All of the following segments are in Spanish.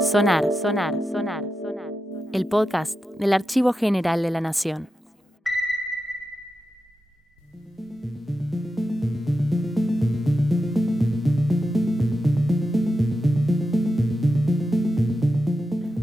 Sonar, sonar, sonar, sonar. El podcast del Archivo General de la Nación.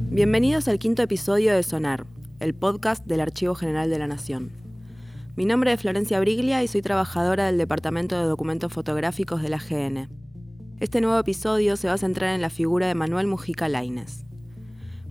Bienvenidos al quinto episodio de Sonar, el podcast del Archivo General de la Nación. Mi nombre es Florencia Briglia y soy trabajadora del Departamento de Documentos Fotográficos de la GN. Este nuevo episodio se va a centrar en la figura de Manuel Mujica Laines.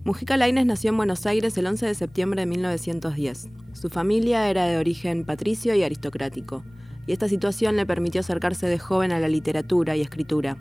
Mujica Laines nació en Buenos Aires el 11 de septiembre de 1910. Su familia era de origen patricio y aristocrático, y esta situación le permitió acercarse de joven a la literatura y escritura.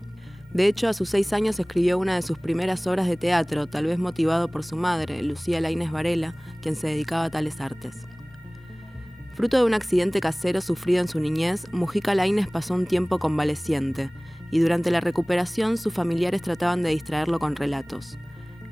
De hecho, a sus seis años escribió una de sus primeras obras de teatro, tal vez motivado por su madre, Lucía Laines Varela, quien se dedicaba a tales artes. Fruto de un accidente casero sufrido en su niñez, Mujica Laines pasó un tiempo convaleciente, y durante la recuperación sus familiares trataban de distraerlo con relatos.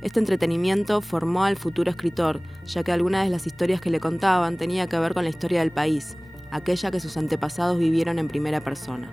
Este entretenimiento formó al futuro escritor, ya que algunas de las historias que le contaban tenía que ver con la historia del país, aquella que sus antepasados vivieron en primera persona.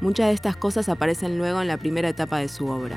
Muchas de estas cosas aparecen luego en la primera etapa de su obra.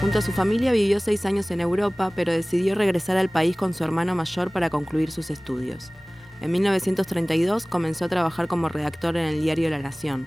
Junto a su familia vivió seis años en Europa, pero decidió regresar al país con su hermano mayor para concluir sus estudios. En 1932 comenzó a trabajar como redactor en el diario La Nación.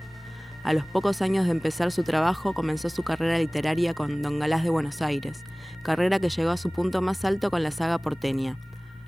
A los pocos años de empezar su trabajo comenzó su carrera literaria con Don Galás de Buenos Aires, carrera que llegó a su punto más alto con la saga porteña.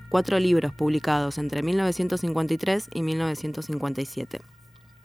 Cuatro libros publicados entre 1953 y 1957.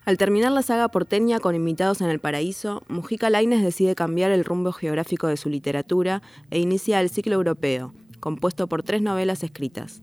Al terminar la saga porteña con Invitados en el Paraíso, Mujica Laines decide cambiar el rumbo geográfico de su literatura e inicia el ciclo europeo, compuesto por tres novelas escritas.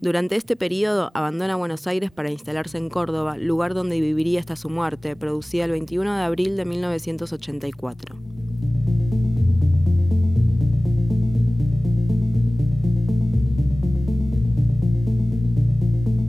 Durante este periodo abandona Buenos Aires para instalarse en Córdoba, lugar donde viviría hasta su muerte, producida el 21 de abril de 1984.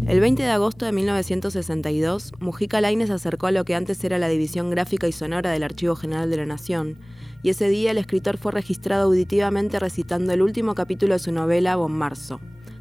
El 20 de agosto de 1962, Mujica Lainez acercó a lo que antes era la División Gráfica y Sonora del Archivo General de la Nación, y ese día el escritor fue registrado auditivamente recitando el último capítulo de su novela Bon Marzo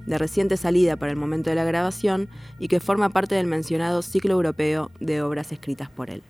de reciente salida para el momento de la grabación y que forma parte del mencionado ciclo europeo de obras escritas por él.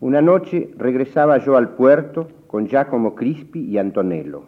Una noche regresaba yo al puerto con Giacomo Crispi y Antonello.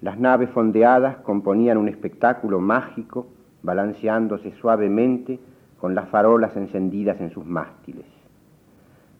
Las naves fondeadas componían un espectáculo mágico, balanceándose suavemente con las farolas encendidas en sus mástiles.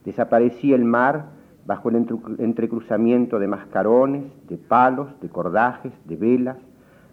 Desaparecía el mar bajo el entrecruzamiento de mascarones, de palos, de cordajes, de velas,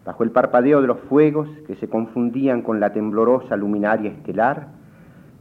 bajo el parpadeo de los fuegos que se confundían con la temblorosa luminaria estelar,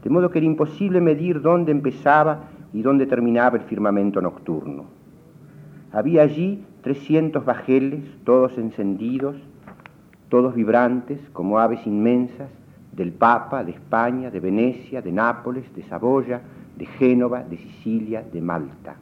de modo que era imposible medir dónde empezaba y dónde terminaba el firmamento nocturno. Había allí 300 bajeles, todos encendidos, todos vibrantes como aves inmensas, del Papa, de España, de Venecia, de Nápoles, de Saboya, de Génova, de Sicilia, de Malta.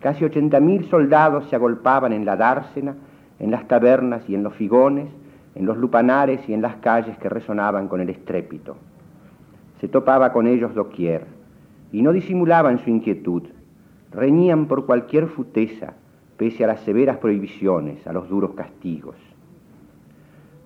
Casi 80.000 soldados se agolpaban en la dársena en las tabernas y en los figones, en los lupanares y en las calles que resonaban con el estrépito. Se topaba con ellos doquier, y no disimulaban su inquietud, reñían por cualquier futeza, pese a las severas prohibiciones, a los duros castigos.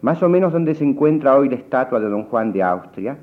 Más o menos donde se encuentra hoy la estatua de don Juan de Austria,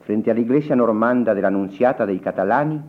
frente a la iglesia normanda de la Anunciata de Catalani,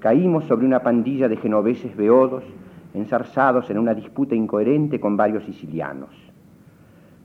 caímos sobre una pandilla de genoveses beodos enzarzados en una disputa incoherente con varios sicilianos.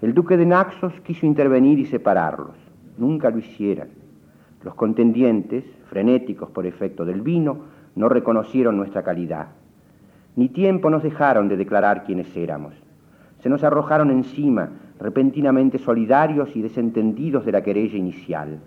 El duque de Naxos quiso intervenir y separarlos. Nunca lo hicieran. Los contendientes, frenéticos por efecto del vino, no reconocieron nuestra calidad. Ni tiempo nos dejaron de declarar quiénes éramos. Se nos arrojaron encima, repentinamente solidarios y desentendidos de la querella inicial.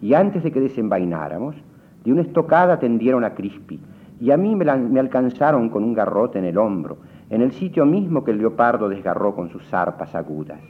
Y antes de que desenvaináramos, de una estocada tendieron a Crispi, y a mí me, alcanzaron con un garrote en el hombro, en el sitio mismo que el leopardo desgarró con sus zarpas agudas.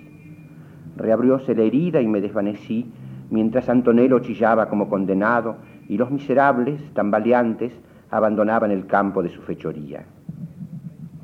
Reabrióse la herida y me desvanecí, mientras Antonello chillaba como condenado y los miserables, tambaleantes, abandonaban el campo de su fechoría.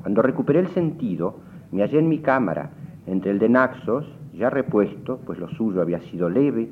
Cuando recuperé el sentido, me hallé en mi cámara, entre el de Naxos, ya repuesto, pues lo suyo había sido leve,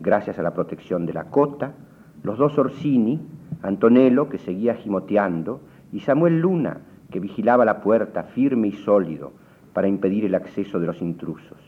gracias a la protección de la cota, los dos Orsini, Antonello, que seguía gimoteando, y Samuel Luna, que vigilaba la puerta firme y sólido para impedir el acceso de los intrusos.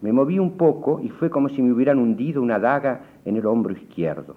Me moví un poco y fue como si me hubieran hundido una daga en el hombro izquierdo.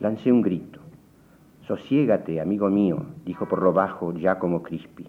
Lancé un grito. Sosiégate, amigo mío, dijo por lo bajo Giacomo Crispi.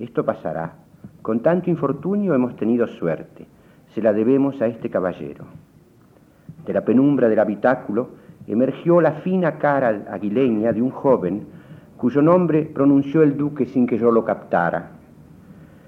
Esto pasará. Con tanto infortunio hemos tenido suerte. Se la debemos a este caballero. De la penumbra del habitáculo emergió la fina cara aguileña de un joven cuyo nombre pronunció el duque sin que yo lo captara.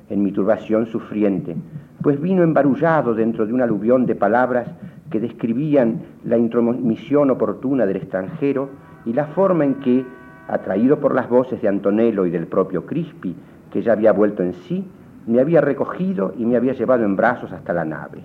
En mi turbación sufriente, pues vino embarullado dentro de un aluvión de palabras que describían la intromisión oportuna del extranjero y la forma en que, atraído por las voces de Antonello y del propio Crispi, que ya había vuelto en sí, me había recogido y me había llevado en brazos hasta la nave.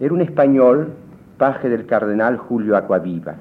Era un español, paje del cardenal Julio Acuaviva.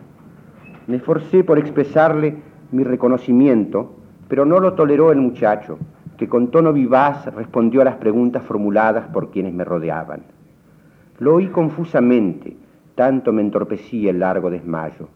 Me esforcé por expresarle mi reconocimiento, pero no lo toleró el muchacho, que con tono vivaz respondió a las preguntas formuladas por quienes me rodeaban. Lo oí confusamente, tanto me entorpecía el largo desmayo.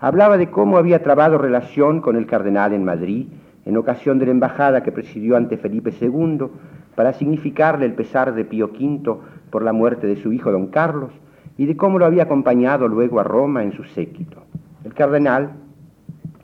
Hablaba de cómo había trabado relación con el cardenal en Madrid en ocasión de la embajada que presidió ante Felipe II para significarle el pesar de Pío V por la muerte de su hijo don Carlos y de cómo lo había acompañado luego a Roma en su séquito. El cardenal,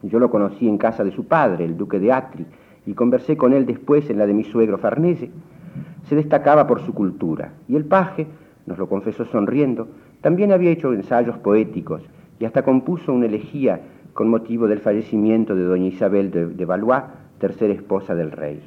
yo lo conocí en casa de su padre, el duque de Atri, y conversé con él después en la de mi suegro Farnese, se destacaba por su cultura, y el paje, nos lo confesó sonriendo, también había hecho ensayos poéticos y hasta compuso una elegía con motivo del fallecimiento de doña Isabel de, Valois, tercera esposa del rey.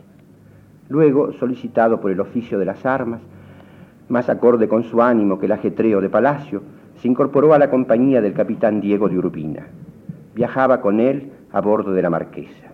Luego, solicitado por el oficio de las armas, más acorde con su ánimo que el ajetreo de palacio, se incorporó a la compañía del capitán Diego de Urbina. Viajaba con él a bordo de la marquesa.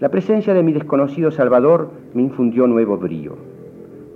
La presencia de mi desconocido Salvador me infundió nuevo brío.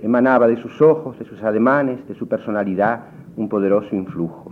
Emanaba de sus ojos, de sus ademanes, de su personalidad, un poderoso influjo.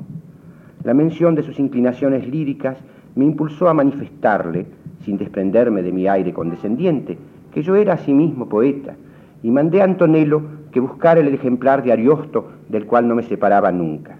La mención de sus inclinaciones líricas me impulsó a manifestarle, sin desprenderme de mi aire condescendiente, que yo era asimismo poeta, y mandé a Antonello que buscara el ejemplar de Ariosto del cual no me separaba nunca.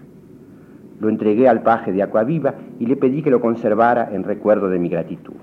Lo entregué al paje de Acuaviva y le pedí que lo conservara en recuerdo de mi gratitud.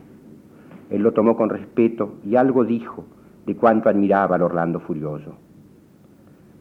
Él lo tomó con respeto y algo dijo de cuánto admiraba al Orlando Furioso.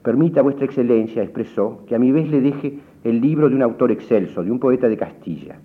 Permita, Vuestra Excelencia, expresó, que a mi vez le deje el libro de un autor excelso, de un poeta de Castilla.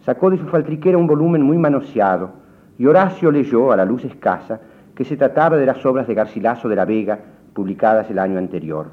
Sacó de su faltriquera un volumen muy manoseado y Horacio leyó, a la luz escasa, que se trataba de las obras de Garcilaso de la Vega, publicadas el año anterior.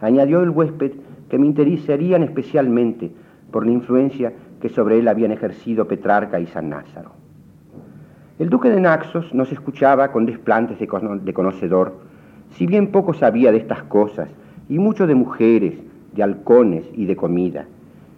Añadió el huésped que me interesarían especialmente por la influencia que sobre él habían ejercido Petrarca y San Názaro. El duque de Naxos nos escuchaba con desplantes de conocedor, si bien poco sabía de estas cosas, y mucho de mujeres, de halcones y de comida.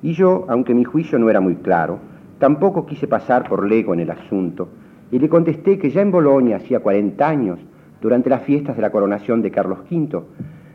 Y yo, aunque mi juicio no era muy claro, tampoco quise pasar por lego en el asunto, y le contesté que ya en Bolonia, hacía 40 años, durante las fiestas de la coronación de Carlos V,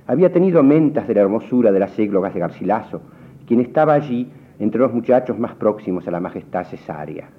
había tenido mentas de la hermosura de las églogas de Garcilaso, quien estaba allí entre los muchachos más próximos a la majestad cesárea.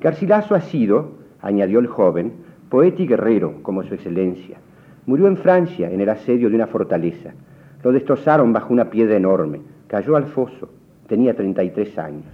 Garcilaso ha sido, añadió el joven, poeta y guerrero, como su excelencia. Murió en Francia en el asedio de una fortaleza. Lo destrozaron bajo una piedra enorme. Cayó al foso. Tenía 33 años.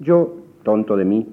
Yo, tonto de mí,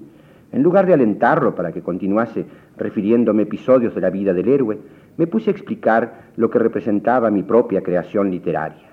en lugar de alentarlo para que continuase refiriéndome episodios de la vida del héroe, me puse a explicar lo que representaba mi propia creación literaria.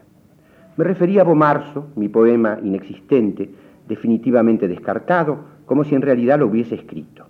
Me refería a Bomarzo, mi poema inexistente, definitivamente descartado, como si en realidad lo hubiese escrito.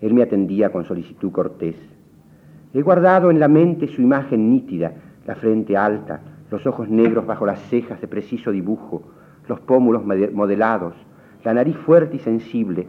Él me atendía con solicitud cortés. He guardado en la mente su imagen nítida, la frente alta, los ojos negros bajo las cejas de preciso dibujo, los pómulos modelados, la nariz fuerte y sensible,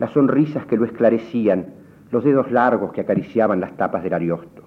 las sonrisas que lo esclarecían, los dedos largos que acariciaban las tapas del ariosto.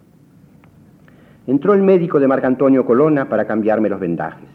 Entró el médico de Marcantonio Colonna para cambiarme los vendajes.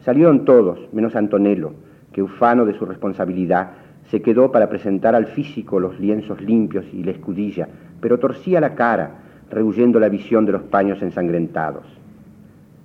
Salieron todos, menos Antonello, que ufano de su responsabilidad, se quedó para presentar al físico los lienzos limpios y la escudilla, pero torcía la cara, rehuyendo la visión de los paños ensangrentados.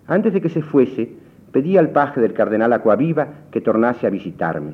Antes de que se fuese, pedí al paje del cardenal Acuaviva que tornase a visitarme.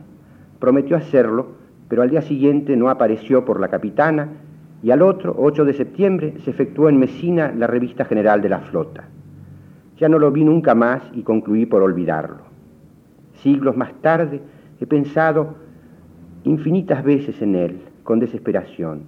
Prometió hacerlo, pero al día siguiente no apareció por la capitana y al otro, 8 de septiembre, se efectuó en Mesina la revista general de la flota. Ya no lo vi nunca más y concluí por olvidarlo. Siglos más tarde he pensado infinitas veces en él, con desesperación.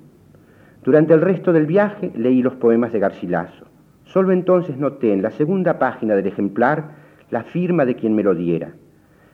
Durante el resto del viaje leí los poemas de Garcilaso. Solo entonces noté en la segunda página del ejemplar la firma de quien me lo diera.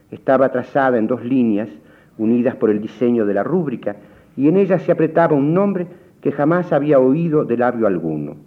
Estaba trazada en dos líneas, unidas por el diseño de la rúbrica, y en ella se apretaba un nombre que jamás había oído de labio alguno,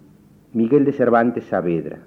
Miguel de Cervantes Saavedra.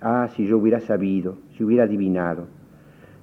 Ah, si yo hubiera sabido, si hubiera adivinado.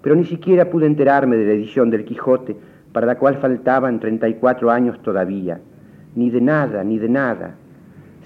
Pero ni siquiera pude enterarme de la edición del Quijote, para la cual faltaban 34 años todavía, ni de nada, ni de nada.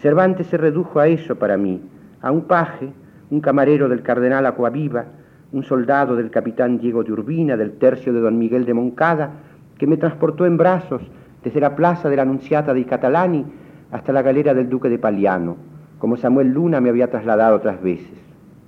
Cervantes se redujo a eso para mí, a un paje, un camarero del cardenal Acuaviva, un soldado del capitán Diego de Urbina, del tercio de don Miguel de Moncada, que me transportó en brazos desde la plaza de la Anunciata de Catalani hasta la galera del duque de Paliano, como Samuel Luna me había trasladado otras veces.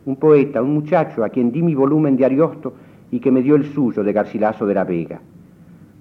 Un poeta, un muchacho a quien di mi volumen de Ariosto y que me dio el suyo de Garcilaso de la Vega.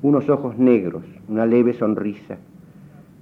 Unos ojos negros, una leve sonrisa.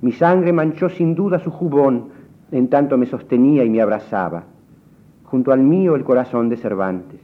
Mi sangre manchó sin duda su jubón en tanto me sostenía y me abrazaba. Junto al mío el corazón de Cervantes.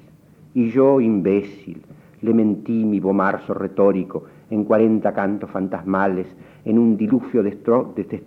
Y yo, imbécil, le mentí mi bomarzo retórico en cuarenta cantos fantasmales, en un diluvio de,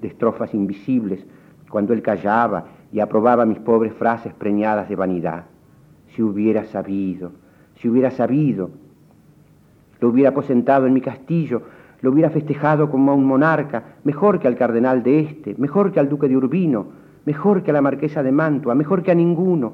estrofas invisibles, cuando él callaba y aprobaba mis pobres frases preñadas de vanidad. Si hubiera sabido, si hubiera sabido, lo hubiera aposentado en mi castillo, lo hubiera festejado como a un monarca, mejor que al cardenal de este, mejor que al duque de Urbino, mejor que a la marquesa de Mantua, mejor que a ninguno.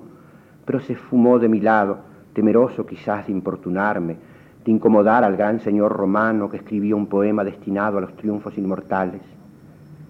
Pero se fumó de mi lado, temeroso quizás de importunarme, de incomodar al gran señor romano que escribía un poema destinado a los triunfos inmortales.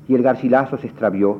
Y el garcilaso se extravió,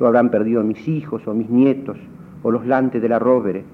lo habrán perdido mis hijos o mis nietos o los lantes de la Rovere.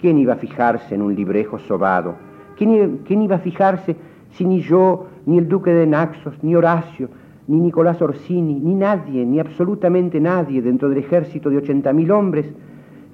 ¿Quién iba a fijarse en un librejo sobado? ¿Quién, ¿Quién iba a fijarse si ni yo, ni el duque de Naxos, ni Horacio, ni Nicolás Orsini, ni nadie, ni absolutamente nadie dentro del ejército de ochenta mil hombres,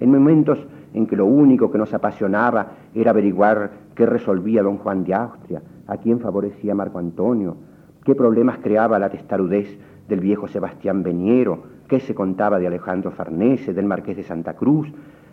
en momentos en que lo único que nos apasionaba era averiguar qué resolvía don Juan de Austria, a quién favorecía Marco Antonio, qué problemas creaba la testarudez del viejo Sebastián Beniero, qué se contaba de Alejandro Farnese, del marqués de Santa Cruz,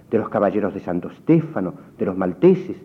de los caballeros de Santo Estéfano, de los malteses.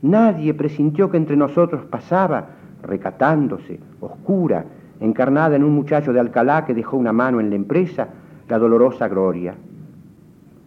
Nadie presintió que entre nosotros pasaba, recatándose, oscura, encarnada en un muchacho de Alcalá que dejó una mano en la empresa, la dolorosa gloria.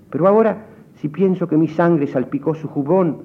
Pero ahora si pienso que mi sangre salpicó su jubón,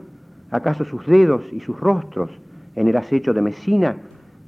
acaso sus dedos y sus rostros en el acecho de Mesina,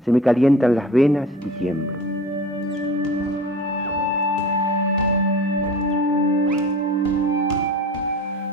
se me calientan las venas y tiemblo.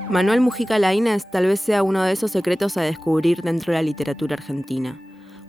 Manuel Mujica Laínez tal vez sea uno de esos secretos a descubrir dentro de la literatura argentina.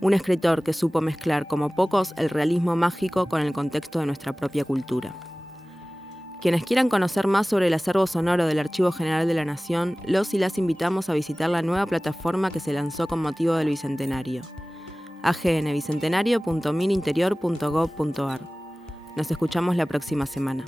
Un escritor que supo mezclar como pocos el realismo mágico con el contexto de nuestra propia cultura. Quienes quieran conocer más sobre el acervo sonoro del Archivo General de la Nación, los y las invitamos a visitar la nueva plataforma que se lanzó con motivo del Bicentenario, agnbicentenario.mininterior.gov.ar. Nos escuchamos la próxima semana.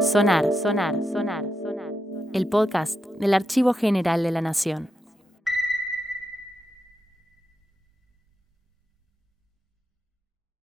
Sonar, sonar, sonar, sonar. El podcast del Archivo General de la Nación.